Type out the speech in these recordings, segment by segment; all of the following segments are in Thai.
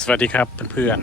สวัสดีครับเพื่อน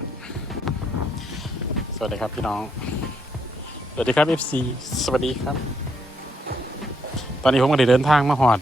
ๆ สวัสดีครับพี่น้อง สวัสดีครับ FC สวัสดีครับ ตอนนี้ผมก็ได้เดินทางมาหอด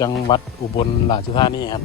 จังหวัดอุบลราชธานีครับ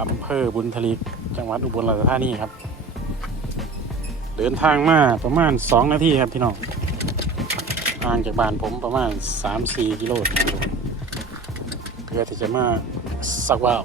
อำเภอบุญทลิกจังหวัดอุบลราชธานีครับ เดินทางมาประมาณ 2 นาทีครับพี่น้องห่างจากบ้านผมประมาณ 3-4 กิโลนะครับเพื่อที่จะมาสักว่าว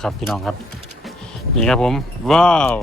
นะครับพี่น้องครับ นี่ครับผมว้าว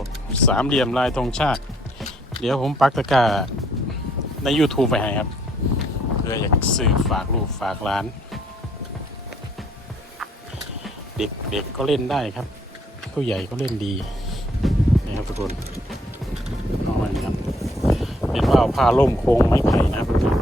สามเหลี่ยมลายธงชาติ เดี๋ยวผมปักตะกร้าใน YouTube ไปให้ครับเพื่ออยากซื้อฝากลูกฝากร้าน เด็กเด็กก็เล่นได้ครับ ผู้ใหญ่ก็เล่นดีนี่ครับทุกคนเอามานี่ครับเป็นว่าวผ้าล่มโค้งไม้ไผ่นะครับทุกคน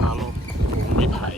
ผ้าล่มโค้งไม้ไผ่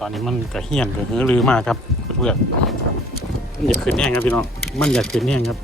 ตอนนี้มันกระเฮี้ยนกระหือรือมากครับเพื่อนมันอยากขึ้นแน่งครับพี่น้อง มันอยากขึ้นแน่งครับ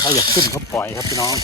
ถ้าอยากขึ้นก็ปล่อยครับพี่น้อง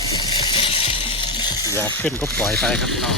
อยากขึ้นก็ปล่อยไปครับพี่น้อง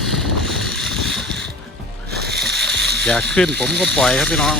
อยากขึ้นผมก็ปล่อยครับพี่น้อง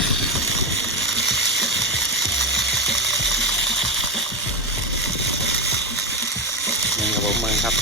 นี่ครับผมเมืองครับ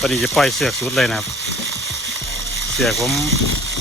ตอนนี้จะปล่อยเสือกสุดเลยนะครับ เสือกผม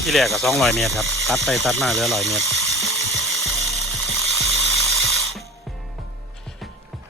ที่แรกก็สองร้อยเมตรครับ ตัดไปตัดมาเหลือร้อยเมตร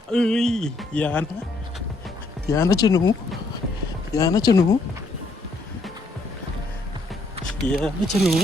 เอ้ยอย่านะอย่านะจ้าหนูอย่านะจ้าหนูอย่านะจ้าหนู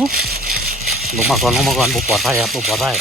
ลงมาก่อนลงมาก่อนบ่ปลอดภัยครับบ่ปลอดภัย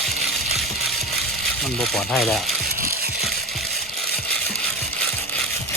มันบ่ปลอดภัยแล้ว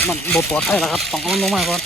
มันบ่ปลอดภัยแล้วครับต้องเอาลงมาก่อน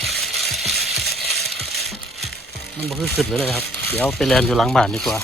มันบ่คือขึ้นเลยครับ เดี๋ยวไปแลนอยู่หลังบ้านดีกว่า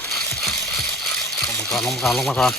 ลงมาก่อนลงมาก่อนลงมาก่อน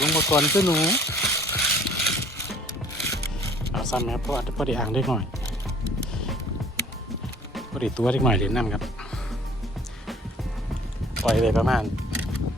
ลงมาก่อนเจ้าหนูเอาซ้ำไหมครับเพราะว่าพอดีอ่างเล็กหน่อยพอดีตัวเล็กหน่อยเหรียนั่นครับปล่อยไปประมาณ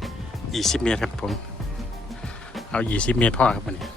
20 เมตรครับผม เอา 20 เมตรพ่อครับวันนี้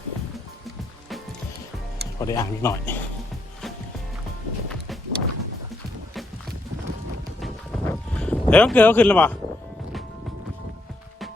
ได้อ่างนิดหน่อย เดี๋ยวเกลือขึ้นแล้วปะ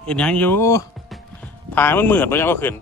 เห็นยังอยู่ทางมันเหมือนมันยังก็ขึ้น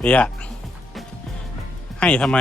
เบียให้ทำไม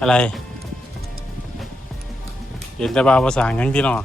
อะไร เห็นแต่บาภาษาหยังที่นอ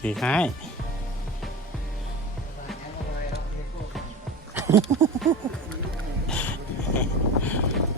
สีคล้าย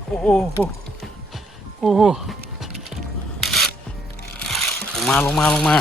โอ้โหโอ้โหลงมาลงมาลงมา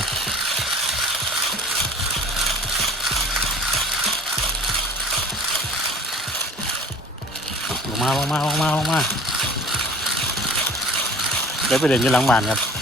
ลงมาลงมาลงมาลงมาเดี๋ยวไปเด่นอยู่หลังบ้านครับ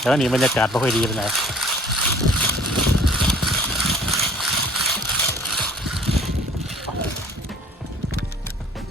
แล้วนี้บรรยากาศไม่ค่อยดีเป็นไร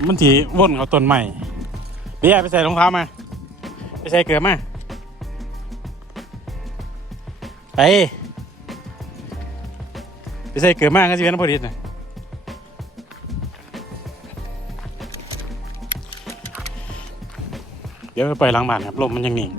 มันถีว่นเขาต้นใหม่เบียร์ไปใส่รองเท้ามา ไปใส่เกลือมา ไป ไปใส่เกลือมาก็จะเป็นพอดีนะเดี๋ยวไปปล่อยหลังบ้านครับลมมันยังนิ่ง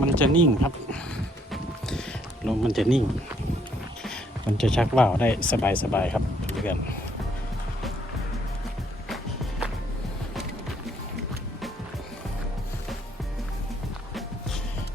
มันจะนิ่งครับลมมันจะนิ่ง มันจะชักว่าวได้สบายๆครับเพื่อน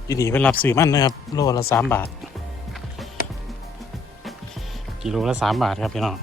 ยินดีเป็นรับสื่อมั่นนะครับ โลละสามบาท กิโลละสามบาทครับพี่น้อง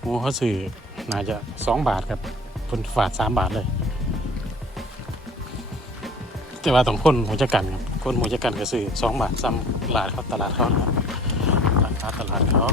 หมูเขาสื่อน่าจะสองบาทครับคนฝาดสามบาทเลย แต่ว่าต้องคนหมูจักกันครับคนหมูจักกันก็ซื้อสองบาทซ้ำตลาดเขาตลาดเขาครับราคาตลาดเขา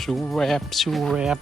ชูแรปชูแรป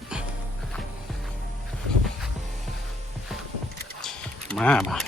มาบาท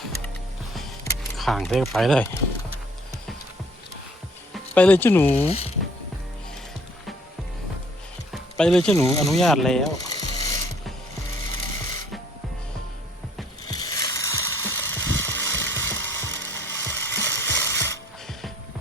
ข้างเทไปเลย ไปเลยเจ้าหนู ไปเลยเจ้าหนูอนุญาตแล้ว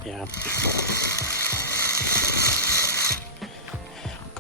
เดี๋ยวครับ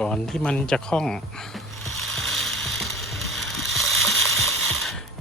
ก่อนที่มันจะคล่อง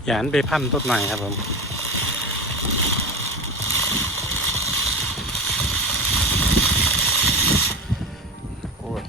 อย่านไปพันต้นใหม่ครับผม โอ้ย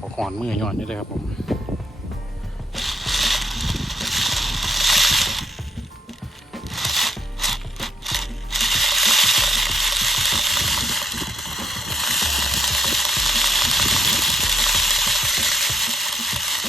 ออกหอนมือหย่อนนี่เลยครับผม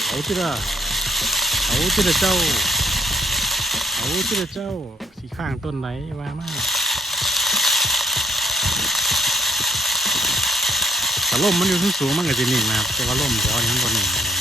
เอาที่ละเอาที่ละเจ้าเอาที่ละเจ้าสีข้างต้นไหนว่ามาก แต่ล่มมันอยู่สูงสูงมันก็จะนิ่งนะครับแต่ว่าล่มร้อนนี่มันบ่นิ่งนะครับ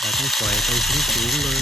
เราต้องปล่อยไปสูงๆเลย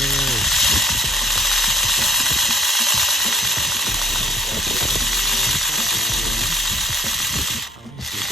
เอาให้สุด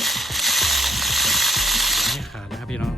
อย่าให้ขาดนะครับพี่น้อง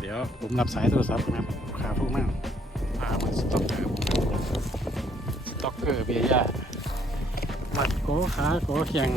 เดี๋ยวผมรับสายโทรศัพท์นะครับขาพวกมากพามาสต็อกเกอร์ผมสต็อกเกอร์เบียร์มัดโกขาโกเคียง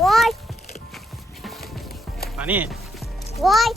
โว้ย มานี่ โว้ย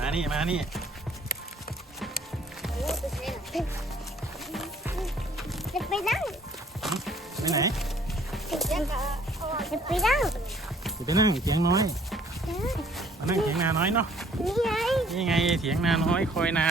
มานี่ มานี่ จะไปนั่งไปไหนจะไปนั่งจะไปนั่งเถียงน้อย มานั่งเถียงนาน้อยเนาะ นี่ไงนี่ไงเถียงนาน้อยคอยนา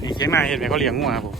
นี่เถียงนาเห็นไหมเขาเลี้ยงงัวครับผม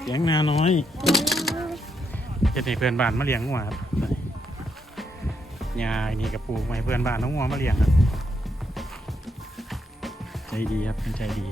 เถียงนาน้อยเห็นให้เพื่อนบ้านมาเลี้ยงงัวครับ ยาอันนี่กับปูมาให้เพื่อนบ้านน้องงัวมาเลี้ยงครับ ใจดีครับเป็นใจดี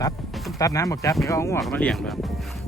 ตัดตัดน้ำบอกจับนี่ก็เอางัวเขามาเลี้ยงแบบ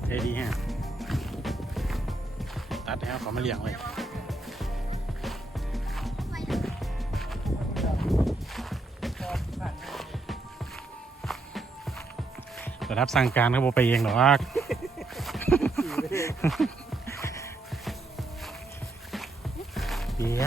ใจดีฮะตัดแล้วเขามาเลี้ยงเลยแต่รับสั่งการก็บอไปเองหรอก เย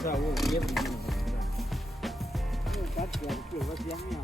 เจ้าเย็บอยู่กัดเสียงเกี่ยวกับเสียงเนี่ย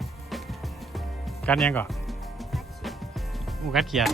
กันยังก่อนหมูกัดเขียน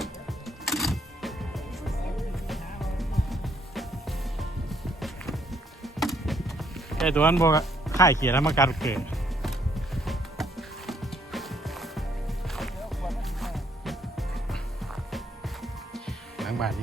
ไอ้ตัวนั้นบอกข่ายเขียนแล้วมากัดเกิด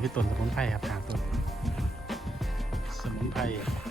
คือต้นสมุนไพรครับทาต้น สมุนไพร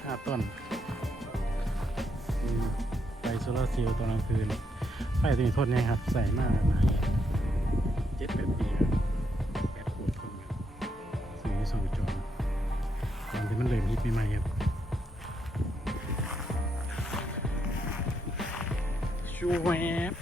ห้าต้นไฟโซลาร์เซลล์ตอนกลางคืนไฟตัวนี้ทนเนี่ยครับ ใส่มากนานเจ็ดแปดปีครับแปดขวดทนครับซื้อที่สองจอตอนที่มันเริ่มฮิตใหม่ๆครับชูแวบ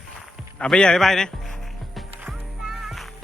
เอาไปใหญ่ไปไปเนี่ย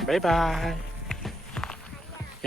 บายบาย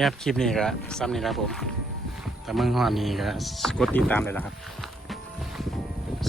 ครับคลิปนี้ก็ซ้ำนี่ครับผมถ้าเมืองฮอนนี่ก็กดติดตามเลยนะครับ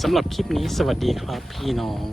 สำหรับคลิปนี้สวัสดีครับพี่น้อง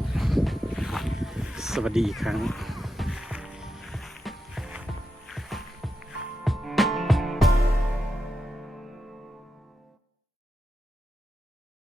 สวัสดีอีกครั้ง